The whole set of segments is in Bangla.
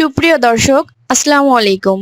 সুপ্রিয় দর্শক, আসসালামু আলাইকুম।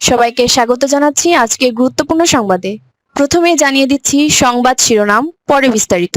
সবাইকে স্বাগত জানাচ্ছি আজকে গুরুত্বপূর্ণ সংবাদে। প্রথমে জানিয়ে দিচ্ছি সংবাদ শিরোনাম, পরে বিস্তারিত।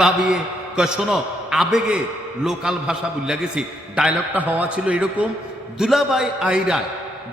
ভাবি কয় শোনো, আবেগে লোকাল ভাষা বুঝলা গেছি। ডায়লগটা হওয়া ছিল এরকম, দুলাবাই আইরায়,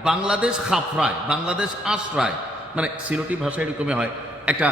বাংলাদেশ খাফরায়, বাংলাদেশ আশ্রয়। মানে সিলোটি ভাষা এরকমই হয়। একটা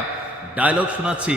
ডায়লগ শোনাচ্ছি,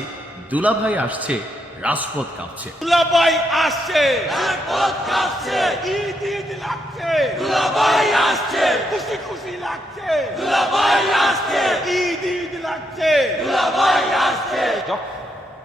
দুলাভাই আসছে রাজপথ কাঁপছে। দুলাভাই আসছে। রাজপথ কাঁপছে। ঈদ ঈদ লাগছে। দুলাভাই আসছে। খুশি খুশি লাগছে। দুলাভাই আসছে। ঈদ ঈদ লাগছে। দুলাভাই আসছে।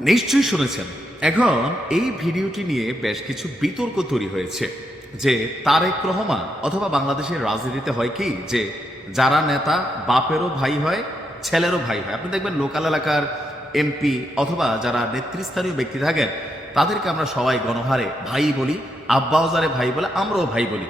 নিশ্চয়ই শুনেছেন এখন এই ভিডিওটি নিয়ে বেশ কিছু বিতর্ক তৈরি হয়েছে। যে তারেক রহমান অথবা বাংলাদেশের রাজনীতিতে হয় কি? যে যারা নেতা বাপেরও ভাই হয় ছেলেরও ভাই হয়। আপনি দেখবেন লোকাল এলাকার এমপি অথবা যারা নেতৃস্থানীয় ব্যক্তি থাকেন, তাদেরকে আমরা সবাই গণহারে ভাই বলি আব্বাওজারে ভাই বলে, আমরাও ভাই বলি।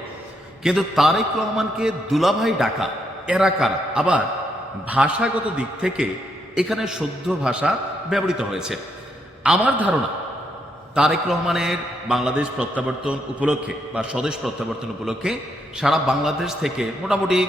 কিন্তু তারেক রহমানকে দুলাভাই ডাকা, এরা কারা? আবার ভাষাগত দিক থেকে এখানে শুদ্ধ ভাষা ব্যবহৃত হয়েছে। আমার ধারণা, তারেক রহমানের বাংলাদেশ প্রত্যাবর্তন উপলক্ষে বা স্বদেশ প্রত্যাবর্তন উপলক্ষে সারা বাংলাদেশ থেকে মোটামুটি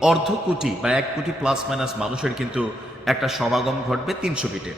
অর্ধ কোটি বা এক কোটি প্লাস মাইনাস মানুষের কিন্তু একটা সমাগম ঘটবে তিনশো ফিটে।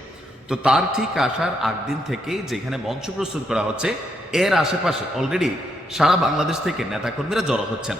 তো তার ঠিক আসার আগদিন থেকে যেখানে মঞ্চ প্রস্তুত করা হচ্ছে, এর আশেপাশে অলরেডি সারা বাংলাদেশ থেকে নেতাকর্মীরা জড়ো হচ্ছেন।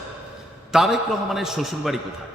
তারেক রহমানের শ্বশুরবাড়ি কোথায়?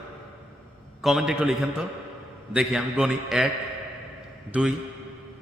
কমেন্টে একটু লিখেন তো। দেখি, আমি গণি। এক, দুই,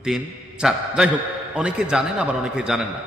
তিন, চার। যাই হোক, অনেকে জানেন, আবার অনেকে জানেন না।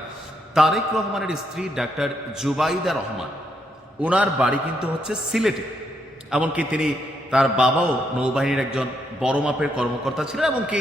তারেক রহমানের স্ত্রী ডাক্তার জুবাইদা রহমান, ওনার বাড়ি কিন্তু হচ্ছে সিলেটে। এমনকি তিনি তার বাবাও নৌবাহিনীর একজন বড় মাপের কর্মকর্তা ছিলেন এবং এমনকি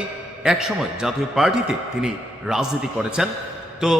একসময় জাতীয় পার্টিতে তিনি রাজনীতি করেছেন। তো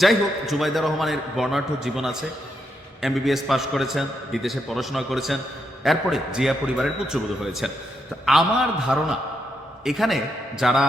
যাই হোক, জুবাইদা রহমানের বর্ণাঢ্য জীবন আছে। এমবিবিএস পাশ করেছেন, বিদেশে পড়াশোনা করেছেন, এরপরে জিয়া পরিবারের পুত্রবধূ হয়েছেন। তো আমার ধারণা, এখানে যারা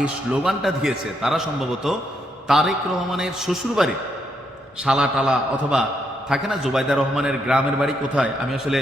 এই স্লোগানটা দিয়েছে, তারা সম্ভবত তারেক রহমানের শ্বশুরবাড়ি শালা টালা অথবা থাকে না জুবাইদা রহমানের গ্রামের বাড়ি কোথায়? আমি আসলে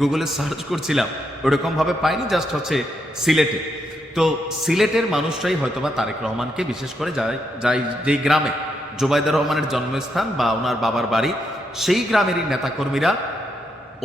গুগলে সার্চ করছিলাম ওরকম ভাবে পাইনি জাস্ট হচ্ছে সিলেটে। তো সিলেটের মানুষরাই হয়তোবা তারেক রহমানকে বিশেষ করে যায় যাই যেই গ্রামে জুবাইদা রহমানের জন্মস্থান বা ওনার বাবার বাড়ি, সেই গ্রামেরই নেতাকর্মীরা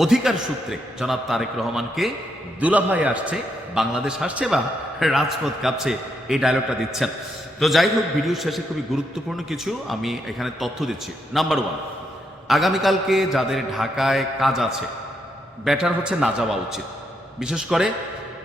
অধিকার সূত্রে জনাব তারেক রহমানকে দুলাভাই আসছে, বাংলাদেশ আসছে বা রাজপথ কাঁপছে, এই ডায়লগটা দিচ্ছেন। তো যাই হোক ভিডিও শেষে খুবই গুরুত্বপূর্ণ কিছু, আমি এখানে তথ্য দিচ্ছি। নাম্বার ওয়ান আগামীকালকে যাদের ঢাকায় কাজ আছে, ব্যাটার হচ্ছে না যাওয়া উচিত। বিশেষ করে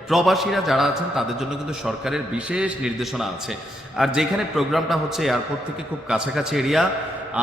প্রবাসীরা যারা আছেন, তাদের জন্য কিন্তু সরকারের বিশেষ নির্দেশনা আছে। আর যেখানে প্রোগ্রামটা হচ্ছে এয়ারপোর্ট থেকে খুব কাছাকাছি এরিয়া,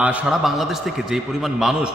আর সারা বাংলাদেশ থেকে যেই পরিমাণ মানুষ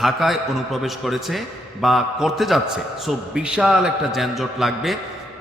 ঢাকায় অনুপ্রবেশ করেছে বা করতে যাচ্ছে, সো বিশাল একটা যানজট লাগবে।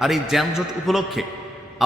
আর এই যানজট উপলক্ষে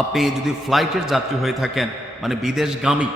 আপনি যদি ফ্লাইটের যাত্রী হয়ে থাকেন মানে বিদেশগামী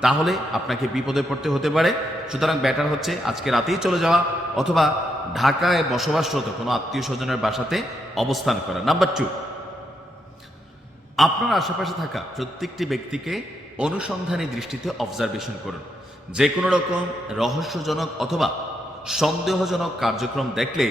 তাহলে আপনাকে বিপদে পড়তে হতে পারে। সুতরাং ব্যাটার হচ্ছে আজকে রাতেই চলে যাওয়া অথবা ঢাকায় বসবাসরত কোনো আত্মীয় স্বজনের বাসাতে অবস্থান করা। নাম্বার টু আপনার আশেপাশে থাকা প্রত্যেকটি ব্যক্তিকে অনুসন্ধানী দৃষ্টিতে অবজারভেশন করুন। যে কোনো রকম রহস্যজনক অথবা সন্দেহজনক কার্যক্রম দেখলে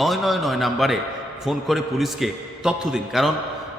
নয় নয় নয় নাম্বারে ফোন করে পুলিশকে তথ্য দিন। কারণ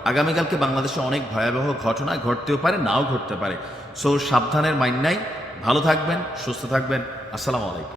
আগামীকালকে বাংলাদেশে অনেক ভয়াবহ ঘটনা ঘটতেও পারে, নাও ঘটতে পারে। সো সাবধানের মাইন নাই। ভালো থাকবেন, সুস্থ থাকবেন। আসসালামু আলাইকুম।